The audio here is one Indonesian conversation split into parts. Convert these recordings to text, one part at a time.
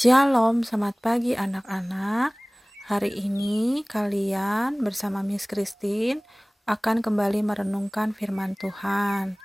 Shalom, selamat pagi anak-anak. Hari ini kalian bersama Miss Christine akan kembali merenungkan firman Tuhan.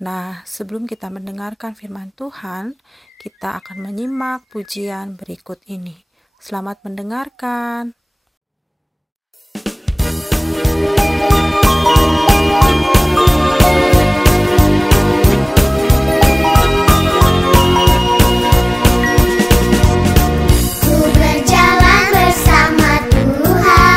Nah, sebelum kita mendengarkan firman Tuhan, kita akan menyimak pujian berikut ini. Selamat mendengarkan.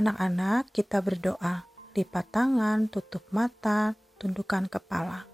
Anak-anak kita berdoa. Lipat tangan, tutup mata, tundukkan kepala.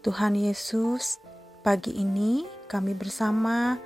Tuhan Yesus, pagi ini kami bersama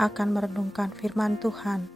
akan merenungkan firman Tuhan.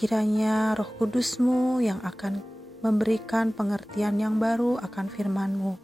Kiranya roh kudusmu yang akan memberikan pengertian yang baru akan firman-Mu.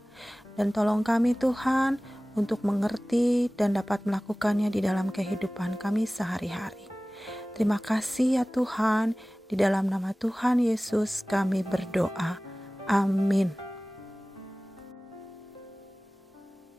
Dan tolong kami Tuhan untuk mengerti dan dapat melakukannya di dalam kehidupan kami sehari-hari. Terima kasih ya Tuhan, di dalam nama Tuhan Yesus kami berdoa. Amin.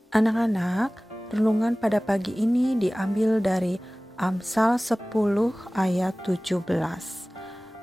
Anak-anak, renungan pada pagi ini diambil dari Amsal 10 ayat 17.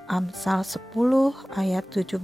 Amsal 10 ayat 17.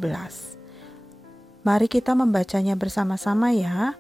Mari kita membacanya bersama-sama ya.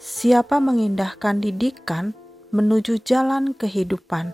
Siapa mengindahkan didikan menuju jalan kehidupan,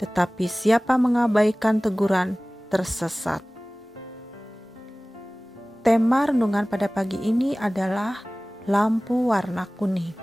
tetapi siapa mengabaikan teguran tersesat. Tema renungan pada pagi ini adalah lampu warna kuning.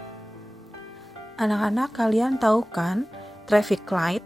Anak-anak kalian tahu kan traffic light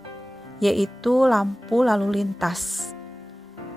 yaitu lampu lalu lintas.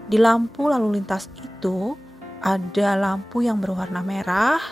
Di lampu lalu lintas itu ada lampu yang berwarna merah,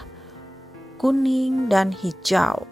kuning, dan hijau.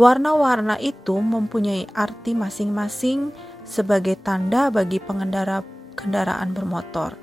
Warna-warna itu mempunyai arti masing-masing sebagai tanda bagi pengendara kendaraan bermotor.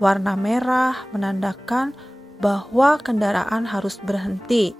Warna merah menandakan bahwa kendaraan harus berhenti.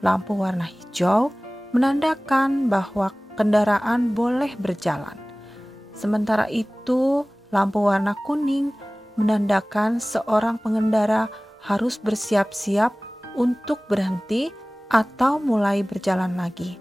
Lampu warna hijau menandakan bahwa kendaraan boleh berjalan. Sementara itu, lampu warna kuning menandakan seorang pengendara harus bersiap-siap untuk berhenti atau mulai berjalan lagi.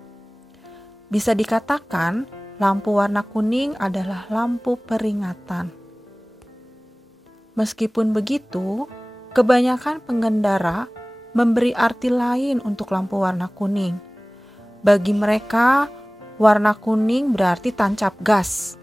Bisa dikatakan, Lampu warna kuning adalah lampu peringatan. Meskipun begitu, kebanyakan pengendara memberi arti lain untuk lampu warna kuning. Bagi mereka, warna kuning berarti tancap gas,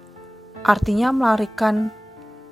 artinya melarikan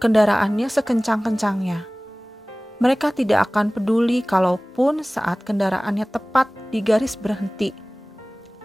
kendaraannya sekencang-kencangnya. Mereka tidak akan peduli kalaupun saat kendaraannya tepat di garis berhenti.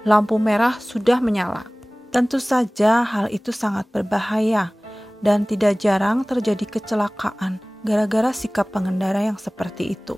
Lampu merah sudah menyala. Tentu saja hal itu sangat berbahaya dan tidak jarang terjadi kecelakaan gara-gara sikap pengendara yang seperti itu.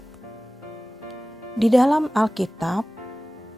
Di dalam Alkitab,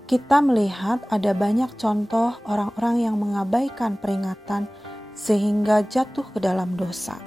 kita melihat ada banyak contoh orang-orang yang mengabaikan peringatan sehingga jatuh ke dalam dosa.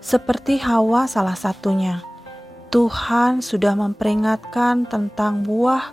Seperti Hawa salah satunya. Tuhan sudah memperingatkan tentang buah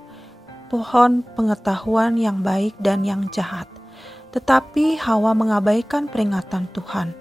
pohon pengetahuan yang baik dan yang jahat. Tetapi Hawa mengabaikan peringatan Tuhan.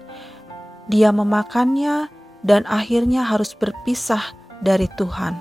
Dia memakannya dan akhirnya harus berpisah dari Tuhan.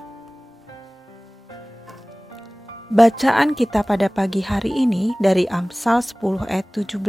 Bacaan kita pada pagi hari ini dari Amsal 10 ayat 17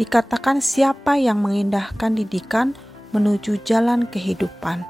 dikatakan siapa yang mengindahkan didikan menuju jalan kehidupan.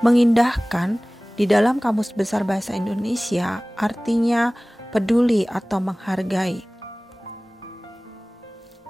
Mengindahkan Di dalam Kamus Besar Bahasa Indonesia, artinya peduli atau menghargai.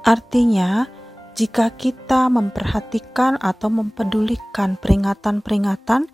Artinya, jika kita memperhatikan atau mempedulikan peringatan-peringatan,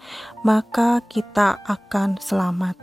maka kita akan selamat.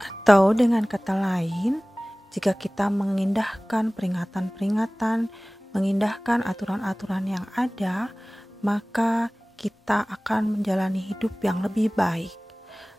Atau dengan kata lain, jika kita mengindahkan peringatan-peringatan, mengindahkan aturan-aturan yang ada, maka kita akan menjalani hidup yang lebih baik.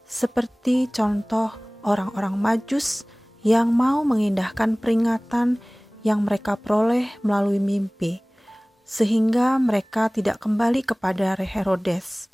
Seperti contoh orang-orang Majus yang mau mengindahkan peringatan yang mereka peroleh melalui mimpi, sehingga mereka tidak kembali kepada Herodes.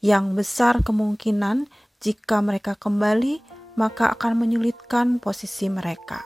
Yang besar kemungkinan jika mereka kembali, maka akan menyulitkan posisi mereka.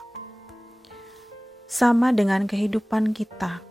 Sama dengan kehidupan kita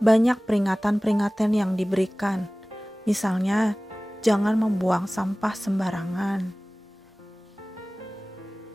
banyak peringatan-peringatan yang diberikan. Misalnya, jangan membuang sampah sembarangan.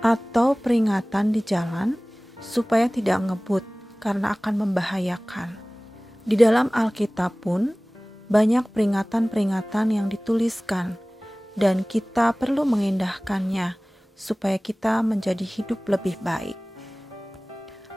Atau peringatan di jalan supaya tidak ngebut karena akan membahayakan. Di dalam Alkitab pun banyak peringatan-peringatan yang dituliskan dan kita perlu mengindahkannya supaya kita menjadi hidup lebih baik.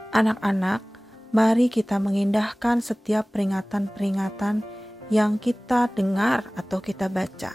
Anak-anak, mari kita mengindahkan setiap peringatan-peringatan yang kita dengar atau kita baca.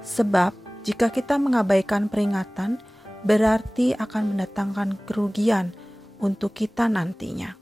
Sebab jika kita mengabaikan peringatan, berarti akan mendatangkan kerugian untuk kita nantinya.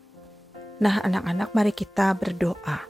Nah, anak-anak, mari kita berdoa.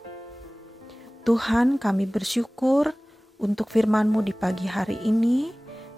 Tuhan, kami bersyukur untuk firman-Mu di pagi hari ini,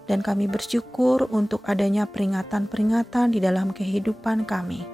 dan kami bersyukur untuk adanya peringatan-peringatan di dalam kehidupan kami.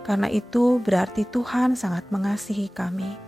Karena itu berarti Tuhan sangat mengasihi kami.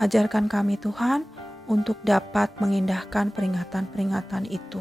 Ajarkan kami Tuhan untuk dapat mengindahkan peringatan-peringatan itu.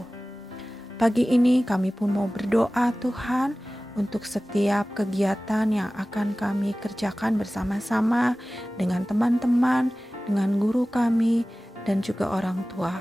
Pagi ini kami pun mau berdoa Tuhan untuk setiap kegiatan yang akan kami kerjakan bersama-sama dengan teman-teman, dengan guru kami, dan juga orang tua.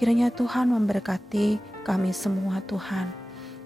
Kiranya Tuhan memberkati kami semua Tuhan.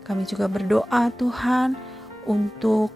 Kami juga berdoa Tuhan untuk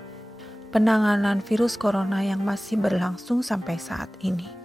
penanganan virus corona yang masih berlangsung sampai saat ini.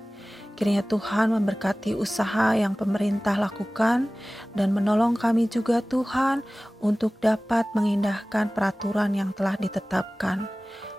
Kiranya Tuhan memberkati usaha yang pemerintah lakukan dan menolong kami juga Tuhan untuk dapat mengindahkan peraturan yang telah ditetapkan.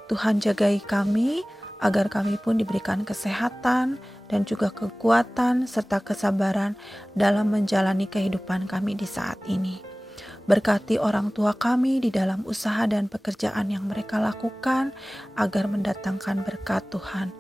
Tuhan jagai kami agar kami pun diberikan kesehatan dan juga kekuatan serta kesabaran dalam menjalani kehidupan kami di saat ini. Berkati orang tua kami di dalam usaha dan pekerjaan yang mereka lakukan agar mendatangkan berkat Tuhan.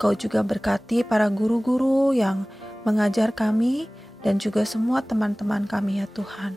Kau juga berkati para guru-guru yang mengajar kami dan juga semua teman-teman kami ya Tuhan.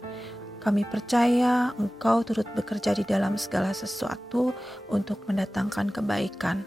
Kami percaya Engkau turut bekerja di dalam segala sesuatu untuk mendatangkan kebaikan.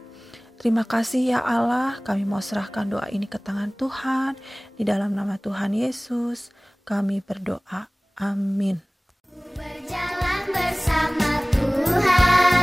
Terima kasih ya Allah, kami mau serahkan doa ini ke tangan Tuhan. Di dalam nama Tuhan Yesus, kami berdoa. Amin. Berjalan bersama Tuhan.